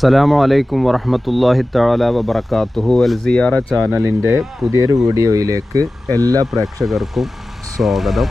അസ്സലാമു അലൈക്കും വറഹമത്തല്ലാഹി തആല വബറകാതുഹു അൽ സിയാറ ചാനലിന്റെ പുതിയൊരു വീഡിയോയിലേക്ക് എല്ലാ പ്രേക്ഷകർക്കും സ്വാഗതം.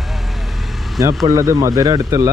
ഞാൻ ഇപ്പോൾ ഉള്ളത് മധുര അടുത്തുള്ള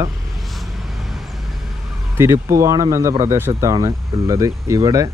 തിരുപ്പുവാണം എന്ന പ്രദേശത്താണ് ഉള്ളത്. ഇവിടെ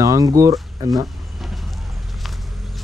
നാങ്കൂർ എന്ന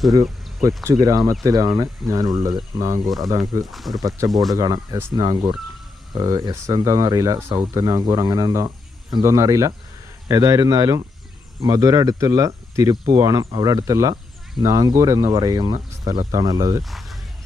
ഒരു കൊച്ചു ഗ്രാമത്തിലാണ് ഞാനുള്ളത്. നാങ്കൂർ. അത് നമുക്ക് ഒരു പച്ച ബോർഡ് കാണാം എസ് നാങ്കൂർ. എസ് എന്താണെന്നറിയില്ല. സൗത്ത് നാങ്കൂർ അങ്ങനെ ഉണ്ടോ എന്തോന്ന് അറിയില്ല ഏതായിരുന്നാലും മധുര അടുത്തുള്ള തിരുപ്പുവാണം അവിടെ അടുത്തുള്ള നാങ്കൂർ എന്ന് പറയുന്ന സ്ഥലത്താണുള്ളത്.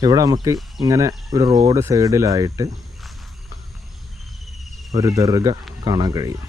ഇവിടെ നമുക്ക് ഇങ്ങനെ ഒരു റോഡ് സൈഡിലായിട്ട് ഒരു ദർഗ കാണാൻ കഴിയും.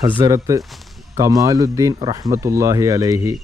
ഹസരത്ത് കമാലുദ്ദീൻ റഹ്മത്തുല്ലാഹി അലൈഹി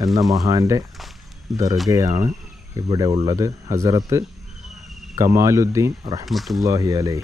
എന്ന മഹാന്റെ ദർഗയാണ് ഇവിടെ ഉള്ളത്. ഹസരത്ത് കമാലുദ്ദീൻ റഹ്മത്തുല്ലാഹി അലൈ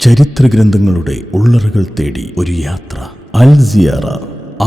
ചരിത്ര ഗ്രന്ഥങ്ങളുടെ ഉള്ളറുകൾ തേടി ഒരു യാത്ര. അൽ സിയാറ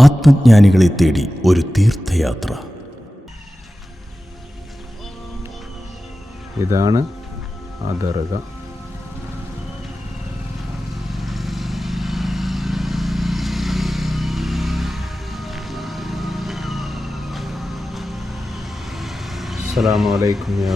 ആത്മജ്ഞാനികളെ തേടി ഒരു തീർത്ഥയാത്ര. ഇതാണ് ആ ദർഗ. അസ്സലാമു അലൈക്കും യാ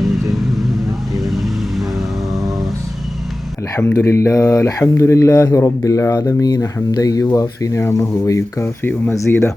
الحمد لله الحمد لله رب العالمين حمدا يوافي نعمه ويكافئ مزيده.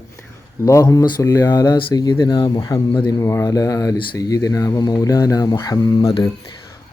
اللهم صل على سيدنا محمد وعلى آل سيدنا ومولانا محمد.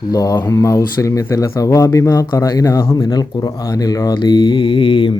اللهم أوصل مثل ثواب ما قرأناه من القرآن العظيم.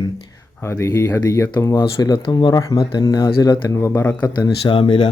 هذه هدية واصلة ورحمة نازلة وبركة شاملة.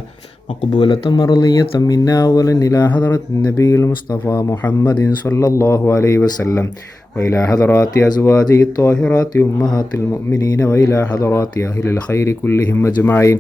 مقبولة مرضية منا أولا إلى حضرة النبي المصطفى محمد صلى الله عليه وسلم وإلى حضرات أزواجه الطاهرات أمهات المؤمنين وإلى حضرات أهل الخير كلهم أجمعين.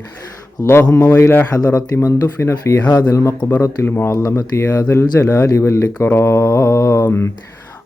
اللهم وإلى حضرة من دفن في هذا المقبرة المعظمة يا ذا الجلال والإكرام.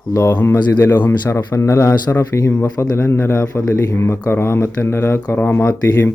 اللهم زد لهم شرفا على شرفهم وفضلا على فضلهم وكرامة على كراماتهم.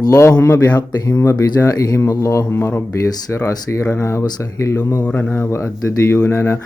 اللهم بحقهم وبجائهم اللهم رب يسر عسيرنا وسهل أمورنا وأد ديوننا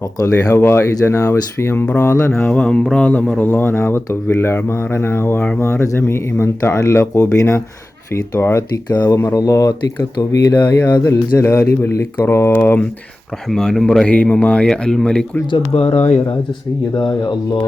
وقض هوائجنا واشف أمراضنا وأمراض مرضانا وطول أعمارنا وأعمار جميع من تعلقوا بنا. في طاعتك ومرضاتك طويلا يا ذا الجلال والإكرام. റഹ്മാനും റഹീമുമായ അൽ മലിക്കുൽ ജബ്ബാറായ രാജസയ്യദായ അല്ലോ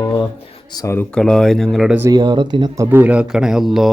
സാധുക്കളായ ഞങ്ങളുടെ സിയാറത്തിനെ കബൂലാക്കണേ അല്ലോ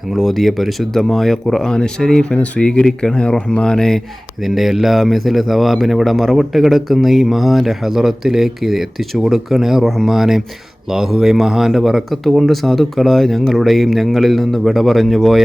ഞങ്ങൾ ഓതിയ പരിശുദ്ധമായ ഖുർആൻ ഷരീഫിനെ സ്വീകരിക്കണേ റഹ്മാനെ. ഇതിന്റെ എല്ലാ മിസിലെ സവാബിനെ ഇവിടെ മറവിട്ട് കിടക്കുന്ന ഈ മഹാന്റെ ഹലറത്തിലേക്ക് എത്തിച്ചു കൊടുക്കണേ റഹ്മാനെ. അള്ളാഹുവെ മഹാന്റെ വറക്കത്ത് കൊണ്ട് സാധുക്കളായ ഞങ്ങളുടെയും ഞങ്ങളിൽ നിന്ന് വിട പറഞ്ഞു പോയ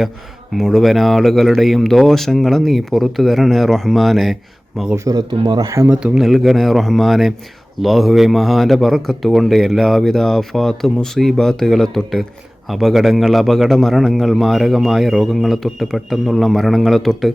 മുഴുവൻ ആളുകളുടെയും ദോഷങ്ങളെ നീ പുറത്തു തരണേ റഹ്മാനെ. മഹഫിറത്തും മറഹമത്തും നൽകണേ റഹ്മാനെ. അള്ളാഹുവെ മഹാന്റെ പറക്കത്ത് കൊണ്ട് എല്ലാവിധ ആഫാത്ത് മുസീബാത്തുകളെ തൊട്ട് അപകടങ്ങൾ അപകട മരണങ്ങൾ മാരകമായ രോഗങ്ങളെ തൊട്ട് പെട്ടെന്നുള്ള മരണങ്ങളെ തൊട്ട്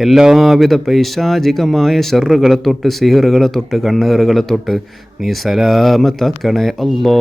എല്ലാവിധ പൈശാചികമായ ഷെറുകളെ തൊട്ട് സിഹറുകളെ തൊട്ട് കണ്ണേറുകളെ തൊട്ട് നീ സലാമത്താക്കണേ അല്ലോ.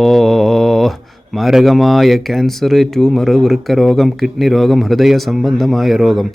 മാരകമായ ക്യാൻസർ ട്യൂമർ വൃക്കരോഗം കിഡ്നി രോഗം ഹൃദയ സംബന്ധമായ രോഗം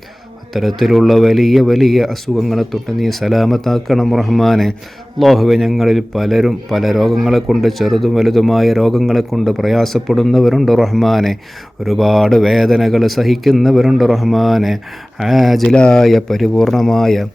അത്തരത്തിലുള്ള വലിയ വലിയ അസുഖങ്ങളെ തൊട്ട് നീ സലാമത്താക്കണം റഹ്മാനെ. അള്ളാഹുവെ ഞങ്ങളിൽ പലരും പല രോഗങ്ങളെ കൊണ്ട് ചെറുതും വലുതുമായ രോഗങ്ങളെ കൊണ്ട് പ്രയാസപ്പെടുന്നവരുണ്ട് റഹ്മാനെ. ഒരുപാട് വേദനകൾ സഹിക്കുന്നവരുണ്ട് റഹ്മാനെ. ആജിലായ പരിപൂർണമായ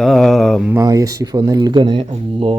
താമായ ശിഫ നൽകണേ അല്ലോ.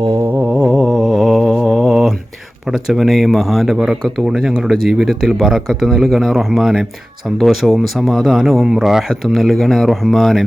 പടച്ചവനെ മഹാന്റെ ബറക്കത്തുകൊണ്ട് ഞങ്ങളുടെ ജീവിതത്തിൽ ബറക്കത്ത് നൽകണേ റഹ്മാനെ. സന്തോഷവും സമാധാനവും റാഹത്തും നൽകണേ റഹ്മാനെ.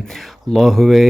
അള്ളാഹുവേ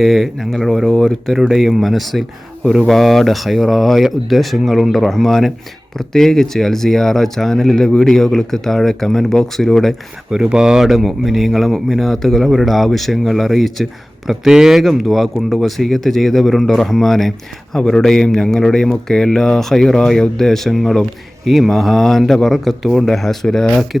ഞങ്ങളുടെ ഓരോരുത്തരുടെയും മനസ്സിൽ ഒരുപാട് ഹൈറായ ഉദ്ദേശങ്ങളുണ്ട് റഹ്മാനെ. പ്രത്യേകിച്ച് അൽസിയാറ ചാനലിലെ വീഡിയോകൾക്ക് താഴെ കമന്റ് ബോക്സിലൂടെ ഒരുപാട് മുഅ്മിനീങ്ങളെ മുഅ്മിനാത്തുകൾ അവരുടെ ആവശ്യങ്ങൾ അറിയിച്ച് പ്രത്യേകം ദുവാ കൊണ്ട് വസീയത്ത് ചെയ്തവരുണ്ട് റഹ്മാനെ? അവരുടെയും ഞങ്ങളുടെയും ഒക്കെ എല്ലാ ഹൈറായ ഉദ്ദേശങ്ങളും ഈ മഹാന്റെ പറക്കത്തുകൊണ്ട് ഹസുലാക്കി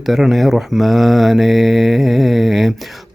തരണേ റഹ്മാനേ.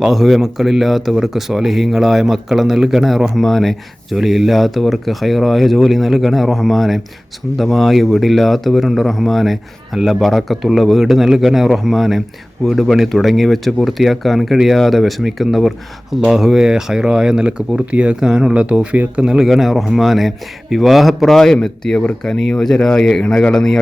ബാഹുവെ മക്കളില്ലാത്തവർക്ക് സ്വാലിഹീങ്ങളായ മക്കളെ നൽകണേ റഹ്മാനെ. ജോലിയില്ലാത്തവർക്ക് ഹൈറായ ജോലി നൽകണേ റഹ്മാനെ. സ്വന്തമായി വീടില്ലാത്തവരുണ്ട് റഹ്മാനെ. നല്ല ബറക്കത്തുള്ള വീട് നൽകണേ റഹ്മാനെ. വീട് പണി തുടങ്ങി വെച്ച് പൂർത്തിയാക്കാൻ കഴിയാതെ വിഷമിക്കുന്നവർ അള്ളാഹുവെ ഹൈറായ നിലയ്ക്ക് പൂർത്തിയാക്കാനുള്ള തോഫിയൊക്കെ നൽകണേ റഹ്മാനെ. വിവാഹപ്രായമെത്തിയവർക്ക് അനുയോജ്യരായ ഇണകളെ നീ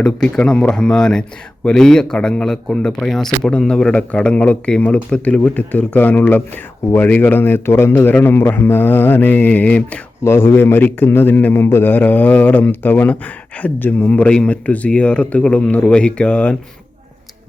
അടുപ്പിക്കണം റഹ്മാനെ. വലിയ കടങ്ങളെ കൊണ്ട് പ്രയാസപ്പെടുന്നവരുടെ കടങ്ങളൊക്കെ എളുപ്പത്തിൽ വിട്ടു തീർക്കാനുള്ള വഴികളെ തുറന്നു തരണം റഹ്മാനെ. അള്ളാഹുവെ മരിക്കുന്നതിന് മുമ്പ് ധാരാളം തവണ ഹജ്ജ് മുംബ്രയും മറ്റു സിയാറത്തുകളും നിർവഹിക്കാൻ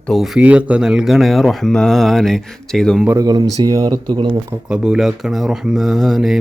തൗഫീഖ് നൽകണേ റഹ്മാനെ. ചെയ്തുമ്പറുകളും സിയാറത്തുകളും ഒക്കെ കബൂലാക്കണേ റഹ്മാനെ.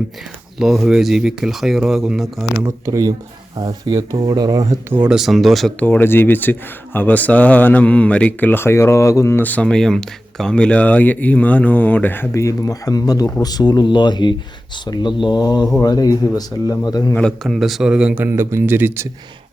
അള്ളാഹുവെ ജീവിക്കൽ ഹൈറാകുന്ന കാലമത്രയും ആഫിയത്തോടെ റാഹത്തോടെ സന്തോഷത്തോടെ ജീവിച്ച് അവസാനം മരിക്കൽ ഹൈറാകുന്ന സമയം കാമിലായ ഈമാനോടെ ഹബീബ് മുഹമ്മദ് റസൂലുല്ലാഹി സല്ലല്ലാഹു അലൈഹി വസല്ല മതങ്ങളെ കണ്ട് സ്വർഗം കണ്ട് പുഞ്ചരിച്ച്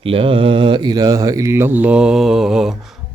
ലാ ഇലാഹ ഇല്ലല്ലോ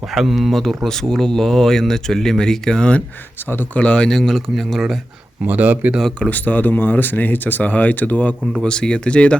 മുഹമ്മദുർ റസൂലുള്ള എന്ന് ചൊല്ലി മരിക്കാൻ സാധുക്കളായ ഞങ്ങൾക്കും ഞങ്ങളുടെ മാതാപിതാക്കൾ ഉസ്താദുമാർ സ്നേഹിച്ച സഹായിച്ച ദുവാ കൊണ്ട് വസീയത്ത് ചെയ്ത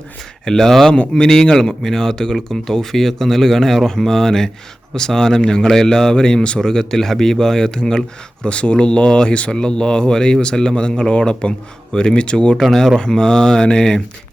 എല്ലാ മുഅ്മിനീങ്ങൾ മുഅ്മിനാത്തുകൾക്കും തൗഫീഖ് നൽകണേ റഹ്മാനെ അവസാനം ഞങ്ങളെ എല്ലാവരെയും സ്വർഗത്തിൽ ഹബീബായ തങ്ങൾ റസൂലുല്ലാഹി സ്വല്ലല്ലാഹു അലൈഹി വസല്ലം തങ്ങളോടൊപ്പം ഒരുമിച്ച് കൂട്ടണേ റഹ്മാനെ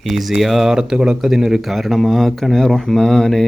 ഈ സിയാറത്തുകളൊക്കെ ഇതിനൊരു കാരണമാക്കണേ റഹ്മാനെ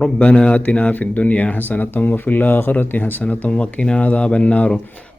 ربنا آتنا في الدنيا حسنة وفي الآخرة حسنة وقنا عذاب النار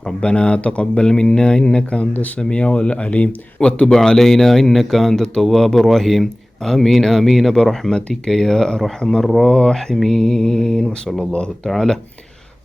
ربنا تقبل منا إنك أنت السميع العليم. وتب علينا إنك أنت التواب الرحيم. آمين آمين برحمتك يا أرحم الراحمين. وصلى الله تعالى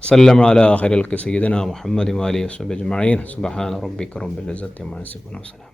وسلم على آخر الك سيدنا محمد وآله وصحبه أجمعين. سبحان ربك رب العزة عما يصفون وسلام.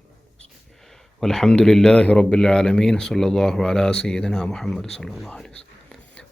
والحمد لله رب العالمين. صلى الله على سيدنا محمد صلى الله عليه وسلم.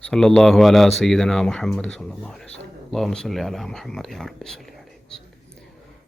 صلى الله على سيدنا محمد صلى الله عليه وسلم. اللهم صل على محمد يا رب. صل وسلم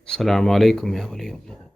السلام علیکم ولی اللہ۔